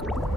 you